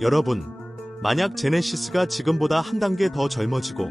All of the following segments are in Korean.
여러분, 만약 제네시스가 지금보다 한 단계 더 젊어지고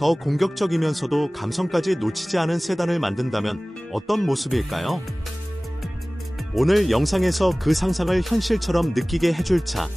더 공격적이면서도 감성까지 놓치지 않은 세단을 만든다면 어떤 모습일까요? 오늘 영상에서 그 상상을 현실처럼 느끼게 해줄 차,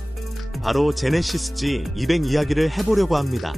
바로 제네시스 G200 이야기를 해보려고 합니다.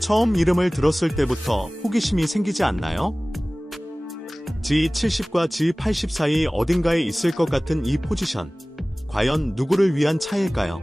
처음 이름을 들었을 때부터 호기심이 생기지 않나요? G70과 G80 사이 어딘가에 있을 것 같은 이 포지션. 과연 누구를 위한 차일까요?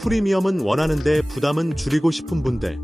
프리미엄은 원하는데 부담은 줄이고 싶은 분들,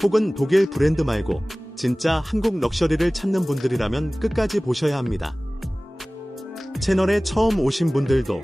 혹은 독일 브랜드 말고 진짜 한국 럭셔리를 찾는 분들이라면 끝까지 보셔야 합니다. 채널에 처음 오신 분들도,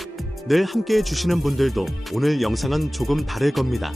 늘 함께 해주시는 분들도 오늘 영상은 조금 다를 겁니다.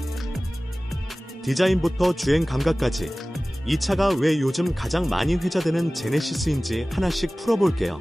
디자인부터 주행 감각까지 이 차가 왜 요즘 가장 많이 회자되는 제네시스인지 하나씩 풀어볼게요.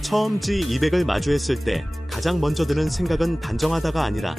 처음 G200을 마주했을 때 가장 먼저 드는 생각은 단정하다가 아니라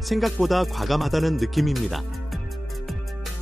생각보다 과감하다는 느낌입니다.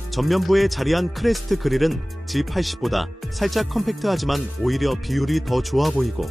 전면부에 자리한 크레스트 그릴은 G80보다 살짝 컴팩트하지만 오히려 비율이 더 좋아 보이고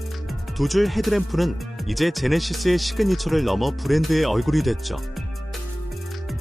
두 줄 헤드램프는 이제 제네시스의 시그니처를 넘어 브랜드의 얼굴이 됐죠.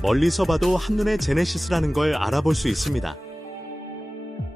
멀리서 봐도 한눈에 제네시스라는 걸 알아볼 수 있습니다.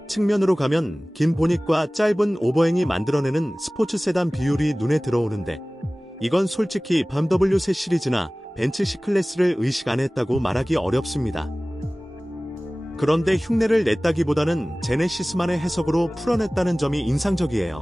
측면으로 가면 긴 보닛과 짧은 오버행이 만들어내는 스포츠 세단 비율이 눈에 들어오는데 이건 솔직히 BMW 새 시리즈나 벤츠 C 클래스를 의식 안 했다고 말하기 어렵습니다. 그런데 흉내를 냈다기보다는 제네시스만의 해석으로 풀어냈다는 점이 인상적이에요.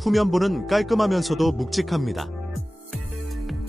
후면부는 깔끔하면서도 묵직합니다.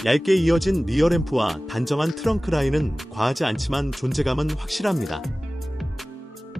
얇게 이어진 리어램프와 단정한 트렁크 라인은 과하지 않지만 존재감은 확실합니다.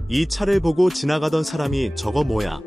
이 차를 보고 지나가던 사람이 저거 뭐야?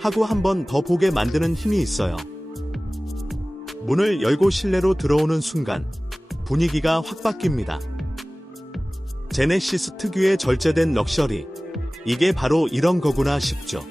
하고 한 번 더 보게 만드는 힘이 있어요. 문을 열고 실내로 들어오는 순간 분위기가 확 바뀝니다. 제네시스 특유의 절제된 럭셔리. 이게 바로 이런 거구나 싶죠.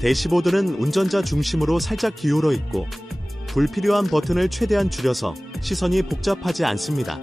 대시보드는 운전자 중심으로 살짝 기울어 있고 불필요한 버튼을 최대한 줄여서 시선이 복잡하지 않습니다.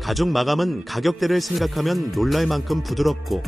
가죽 마감은 가격대를 생각하면 놀랄 만큼 부드럽고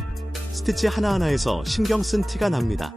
스티치 하나하나에서 신경 쓴 티가 납니다.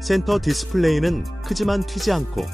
센터 디스플레이는 크지만 튀지 않고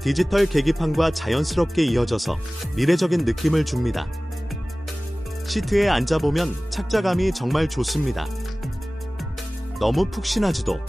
디지털 계기판과 자연스럽게 이어져서 미래적인 느낌을 줍니다. 시트에 앉아보면 착자감이 정말 좋습니다. 너무 푹신하지도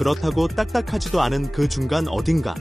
그렇다고 딱딱하지도 않은 그 중간 어딘가.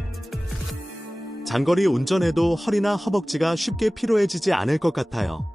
장거리 운전에도 허리나 허벅지가 쉽게 피로해지지 않을 것 같아요.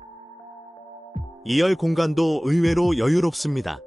2열 공간도 의외로 여유롭습니다.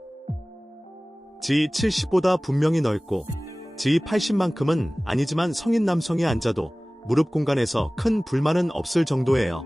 G70보다 분명히 넓고 G80만큼은 아니지만 성인 남성이 앉아도 무릎 공간에서 큰 불만은 없을 정도예요.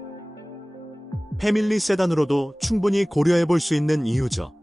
패밀리 세단으로도 충분히 고려해 볼 수 있는 이유죠.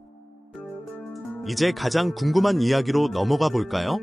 이제 가장 궁금한 이야기로 넘어가 볼까요?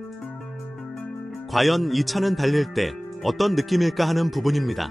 과연 이 차는 달릴 때 어떤 느낌일까 하는 부분입니다.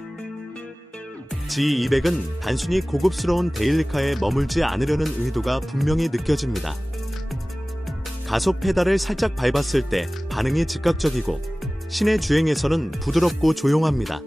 G200은 단순히 고급스러운 데일리카에 머물지 않으려는 의도가 분명히 느껴집니다. 가속 페달을 살짝 밟았을 때 반응이 즉각적이고 시내 주행에서는 부드럽고 조용합니다.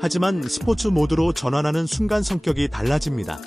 하지만 스포츠 모드로 전환하는 순간 성격이 달라집니다.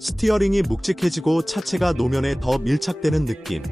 스티어링이 묵직해지고 차체가 노면에 더 밀착되는 느낌.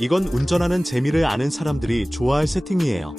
이건 운전하는 재미를 아는 사람들이 좋아할 세팅이에요.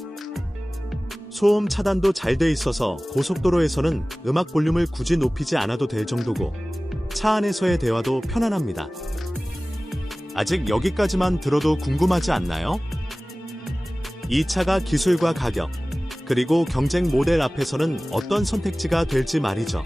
소음 차단도 잘 돼 있어서 고속도로에서는 음악 볼륨을 굳이 높이지 않아도 될 정도고 차 안에서의 대화도 편안합니다. 아직 여기까지만 들어도 궁금하지 않나요? 이 차가 기술과 가격, 그리고 경쟁 모델 앞에서는 어떤 선택지가 될지 말이죠.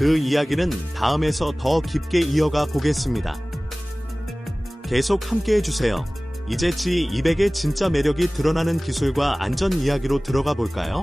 그 이야기는 다음에서 더 깊게 이어가 보겠습니다. 계속 함께 해주세요. 이제 G200의 진짜 매력이 드러나는 기술과 안전 이야기로 들어가 볼까요?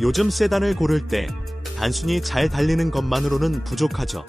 요즘 세단을 고를 때 단순히 잘 달리는 것만으로는 부족하죠.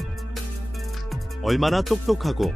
얼마나 똑똑하고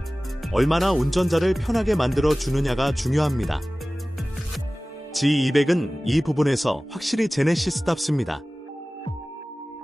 얼마나 운전자를 편하게 만들어 주느냐가 중요합니다. G200은 이 부분에서 확실히 제네시스답습니다.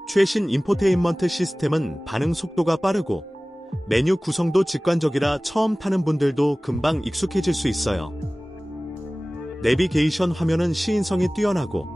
최신 인포테인먼트 시스템은 반응 속도가 빠르고 메뉴 구성도 직관적이라 처음 타는 분들도 금방 익숙해질 수 있어요. 내비게이션 화면은 시인성이 뛰어나고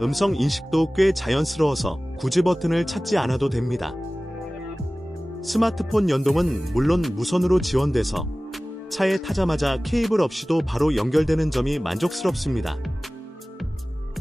음성 인식도 꽤 자연스러워서 굳이 버튼을 찾지 않아도 됩니다. 스마트폰 연동은 물론 무선으로 지원돼서 차에 타자마자 케이블 없이도 바로 연결되는 점이 만족스럽습니다.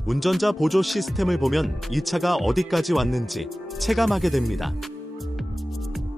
운전자 보조 시스템을 보면 이 차가 어디까지 왔는지 체감하게 됩니다.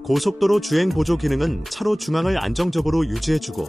고속도로 주행 보조 기능은 차로 중앙을 안정적으로 유지해주고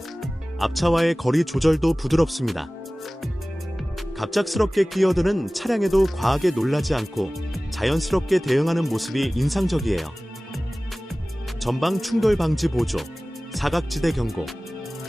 앞차와의 거리 조절도 부드럽습니다. 갑작스럽게 끼어드는 차량에도 과하게 놀라지 않고 자연스럽게 대응하는 모습이 인상적이에요. 전방 충돌 방지 보조, 사각지대 경고,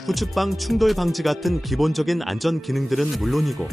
후측방 충돌 방지 같은 기본적인 안전 기능들은 물론이고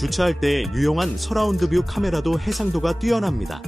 주차할 때 유용한 서라운드 뷰 카메라도 해상도가 뛰어납니다.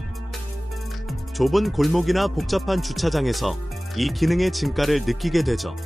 좁은 골목이나 복잡한 주차장에서 이 기능의 진가를 느끼게 되죠.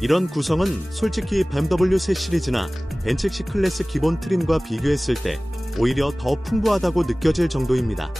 이런 구성은 솔직히 BMW 새 시리즈나 벤츠 C 클래스 기본 트림과 비교했을 때 오히려 더 풍부하다고 느껴질 정도입니다.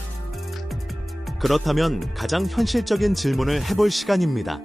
그렇다면 가장 현실적인 질문을 해볼 시간입니다.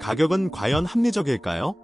가격은 과연 합리적일까요?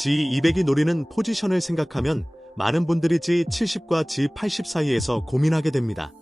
G200이 노리는 포지션을 생각하면 많은 분들이 G70과 G80 사이에서 고민하게 됩니다.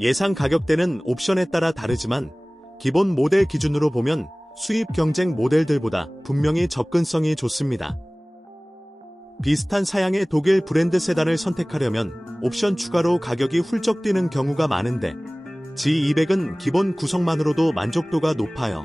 예상 가격대는 옵션에 따라 다르지만 기본 모델 기준으로 보면 수입 경쟁 모델들보다 분명히 접근성이 좋습니다. 비슷한 사양의 독일 브랜드 세단을 선택하려면 옵션 추가로 가격이 훌쩍 뛰는 경우가 많은데 G200은 기본 구성만으로도 만족도가 높아요.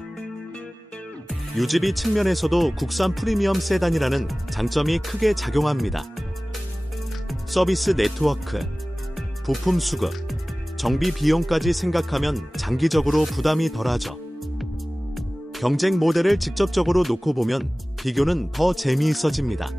유지비 측면에서도 국산 프리미엄 세단이라는 장점이 크게 작용합니다. 서비스 네트워크, 부품 수급, 정비 비용까지 생각하면 장기적으로 부담이 덜하죠. 경쟁 모델을 직접적으로 놓고 보면 비교는 더 재미있어집니다.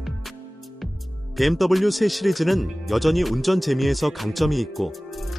BMW 새 시리즈는 여전히 운전 재미에서 강점이 있고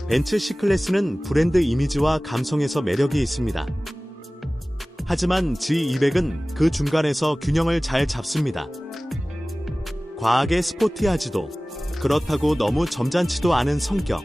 벤츠 C클래스는 브랜드 이미지와 감성에서 매력이 있습니다. 하지만 G200은 그 중간에서 균형을 잘 잡습니다. 과하게 스포티하지도 그렇다고 너무 점잖지도 않은 성격.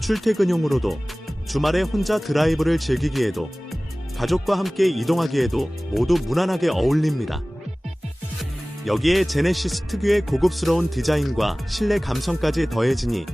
출퇴근용으로도 주말에 혼자 드라이브를 즐기기에도 가족과 함께 이동하기에도 모두 무난하게 어울립니다. 여기에 제네시스 특유의 고급스러운 디자인과 실내 감성까지 더해지니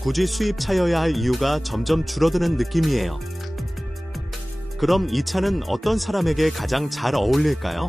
굳이 수입 차여야 할 이유가 점점 줄어드는 느낌이에요. 그럼 이 차는 어떤 사람에게 가장 잘 어울릴까요?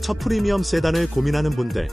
첫 프리미엄 세단을 고민하는 분들,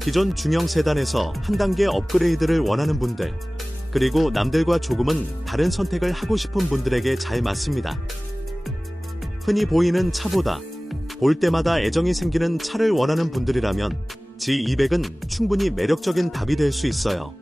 기존 중형 세단에서 한 단계 업그레이드를 원하는 분들, 그리고 남들과 조금은 다른 선택을 하고 싶은 분들에게 잘 맞습니다. 흔히 보이는 차보다 볼 때마다 애정이 생기는 차를 원하는 분들이라면 G200은 충분히 매력적인 답이 될 수 있어요.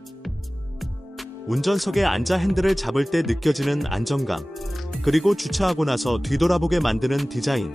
운전석에 앉아 핸들을 잡을 때 느껴지는 안정감, 그리고 주차하고 나서 뒤돌아보게 만드는 디자인.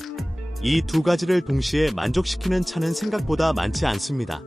이 두 가지를 동시에 만족시키는 차는 생각보다 많지 않습니다.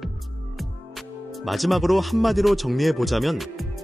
마지막으로 한마디로 정리해보자면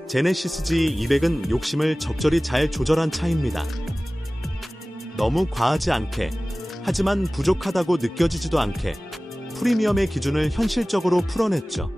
제네시스 G200은 욕심을 적절히 잘 조절한 차입니다. 너무 과하지 않게, 하지만 부족하다고 느껴지지도 않게 프리미엄의 기준을 현실적으로 풀어냈죠.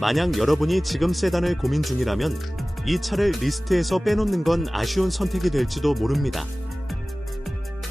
만약 여러분이 지금 세단을 고민 중이라면 이 차를 리스트에서 빼놓는 건 아쉬운 선택이 될지도 모릅니다.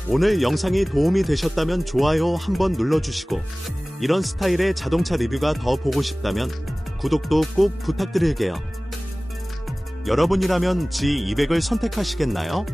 오늘 영상이 도움이 되셨다면 좋아요 한번 눌러주시고 이런 스타일의 자동차 리뷰가 더 보고 싶다면 구독도 꼭 부탁드릴게요. 여러분이라면 G200을 선택하시겠나요?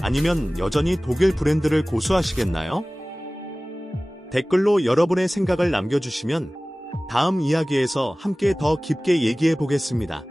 아니면 여전히 독일 브랜드를 고수하시겠나요? 댓글로 여러분의 생각을 남겨주시면 다음 이야기에서 함께 더 깊게 얘기해 보겠습니다.